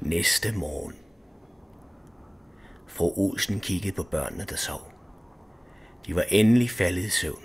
Næste morgen. Fru Olsen kiggede på børnene, der sov. De var endelig faldet i søvn.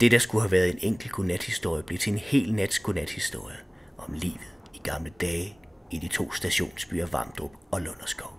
Det, der skulle have været en enkelt godnathistorie, blev til en hel nats godnathistorie om livet i gamle dage i de to stationsbyer Vamdrup og Lunderskov.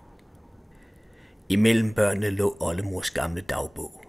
Imellem børnene lå oldemors gamle dagbog,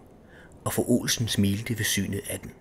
og for Olsen smilte ved synet af den.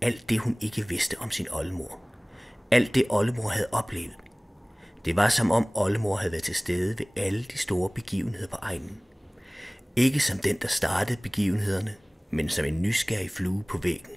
Alt det, hun ikke vidste om sin oldemor. Alt det, oldemor havde oplevet. Det var som om oldemor havde været til stede ved alle de store begivenheder på egnen. Ikke som den, der startede begivenhederne, men som en nysgerrig flue på væggen.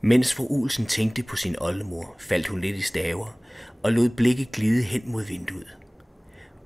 Mens fru Olsen tænkte på sin oldemor, faldt hun lidt i staver og lod blikket glide hen mod vinduet.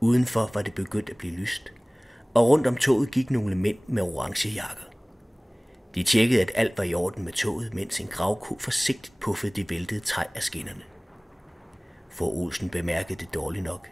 Udenfor var det begyndt at blive lyst, og rundt om toget gik nogle mænd med orange jakker. De tjekkede, at alt var i orden med toget, mens en gravko forsigtigt puffede det væltede træ af skinnerne. For Olsen bemærkede det dårligt nok.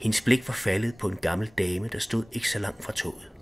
Hendes blik var faldet på en gammel dame, der stod ikke så langt fra toget.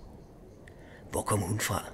Hvor kom hun fra?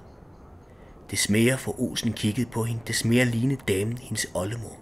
Des mere for Olsen kiggede på hende, des mere lignede damen hendes oldemor.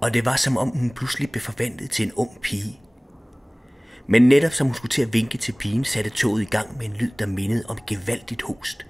Og det var som om hun pludselig blev forvandlet til en ung pige. Men netop som hun skulle til at vinke til pigen, satte toget i gang med en lyd, der mindede om et gevaldigt host.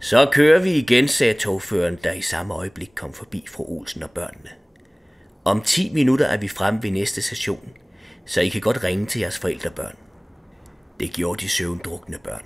Så kører vi igen, sagde togføreren, der i samme øjeblik kom forbi fru Olsen og børnene. Om 10 minutter er vi fremme ved næste station, så I kan godt ringe til jeres forældrebørn. Det gjorde de søvndrukne børn.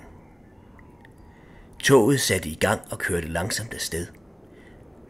Toget satte i gang og kørte langsomt afsted.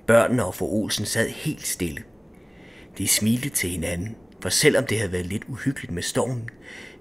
Børnene og fru Olsen sad helt stille. De smilte til hinanden, for selvom det havde været lidt uhyggeligt med stormen,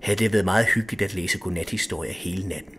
havde det været meget hyggeligt at læse godnathistorier hele natten.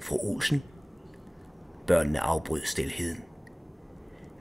Fru Olsen? Børnene afbrød stilheden.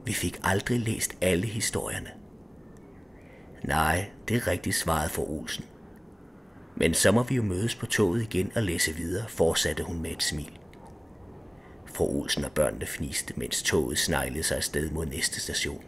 Vi fik aldrig læst alle historierne. Nej, det er rigtigt svaret for Olsen. Men så må vi jo mødes på toget igen og læse videre, fortsatte hun med et smil. Fru Olsen og børnene fniste, mens toget sneglede sig afsted mod næste station.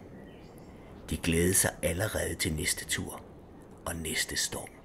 De glædede sig allerede til næste tur og næste storm.